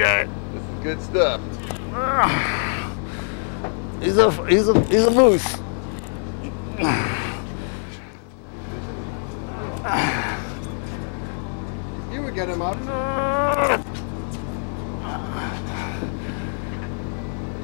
big guy. This is good stuff. He's a he's a he's a moose. You would get him up.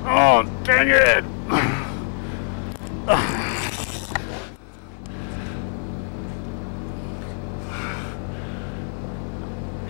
Oh, dang it!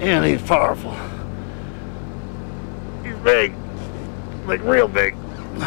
And he's powerful. Big, like real big.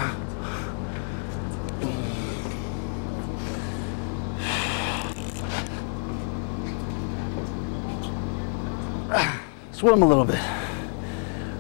Swim a little bit.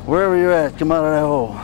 Wherever you're at, come out of that hole.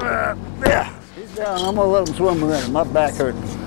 Yeah, he's down. I'm gonna let him swim with him. My back hurting.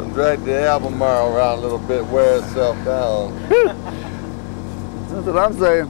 So them drag the Albemarle around a little bit, wear itself down. That's what I'm saying.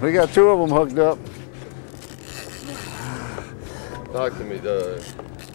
We got two of them hooked up. Talk to me, Doug.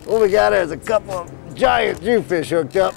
What we got is a couple of giant Jewfish hooked up,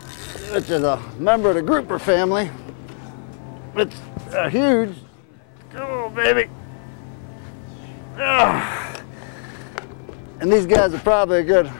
which is a member of the grouper family. It's uh, huge. Come on, baby. And these guys are probably a good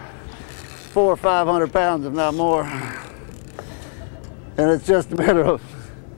four or five hundred pounds, if not more. And it's just a matter of,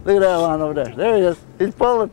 look at that line over there. There he is. He's pulling.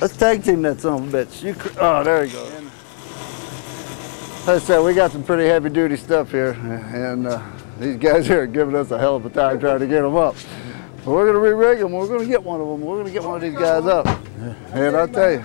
Let's tag team that son of a bitch. You, oh, there he goes. Like I said, we got some pretty heavy duty stuff here, and uh, these guys here are giving us a hell of a time trying to get them up. We're gonna re-rig them. We're gonna get one of them. We're gonna get one of these guys up. And I'll tell you,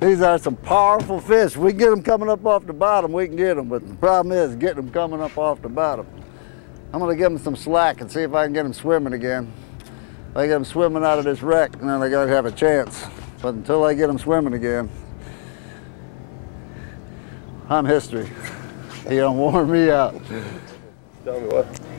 these are some powerful fish. We get them coming up off the bottom, we can get them. But the problem is getting them coming up off the bottom. I'm gonna give them some slack and see if I can get them swimming again. If I get them swimming out of this wreck, then I gotta have a chance. But until I get them swimming again, I'm history. He don't wear me out. Tell me what.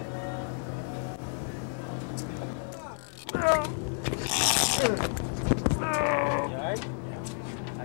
I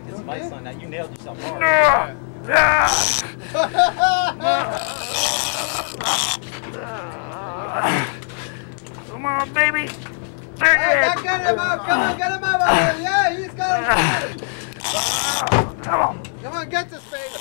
can spice on that. You nailed yourself hard. Come on, baby. Hey, get him up! Come on, get him up! Yeah, he's got him! Come on. Come on, get this baby!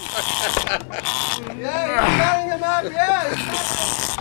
Yeah, he's getting him! Yeah, he's got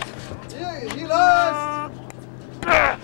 him. You, you lost!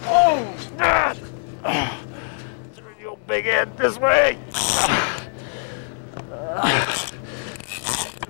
Oh! Turn your big head this way.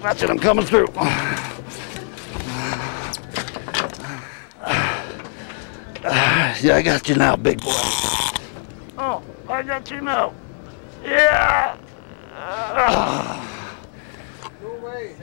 That's it, I'm coming through. Yeah, I got you now, big boy. Oh, I got you now. Yeah. No way.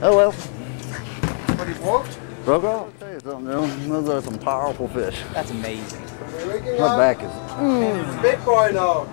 Oh well. But he walked. Broke off. I'll tell you something, though. Those are some powerful fish. That's amazing. My up. back is. He's a big boy now.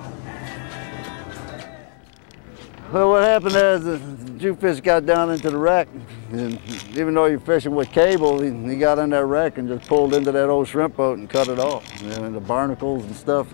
Well, what happened is the Jewfish got down into the wreck. And even though you're fishing with cable, he, he got in that wreck and just pulled into that old shrimp boat and cut it off. And the barnacles and stuff.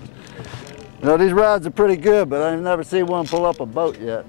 You know, these rods are pretty good, but I've never seen one pull up a boat yet.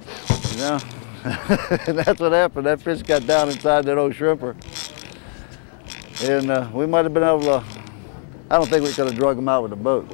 You know? and that's what happened. That fish got down inside that old shrimper. And uh, we might have been able to, I don't think we could have drug him out with a boat,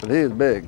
but he is big.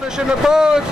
Fish in the boat.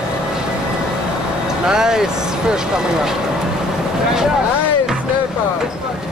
Nice fish coming up. Nice snapper.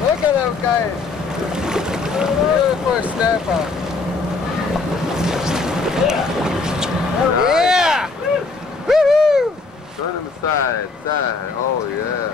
Look at them guys. Beautiful snapper. Yeah. Woohoo! Turn him aside, side. Oh, yeah.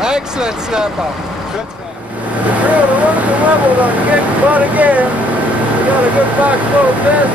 Excellent snapper. We're on a wonderful level to get caught again. We got a good box full of fish.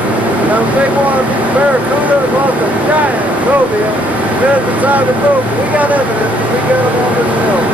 Now a big one of these barracuda and lost a giant cobia. Fed beside the boat. We got evidence. We got them on this film.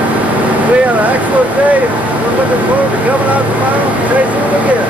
We had an excellent day and we're looking forward to coming out tomorrow and chasing them again.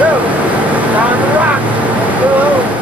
So, time to rock. Oh.